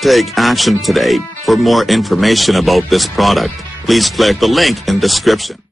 Take action today. For more information about this product, please click the link in description.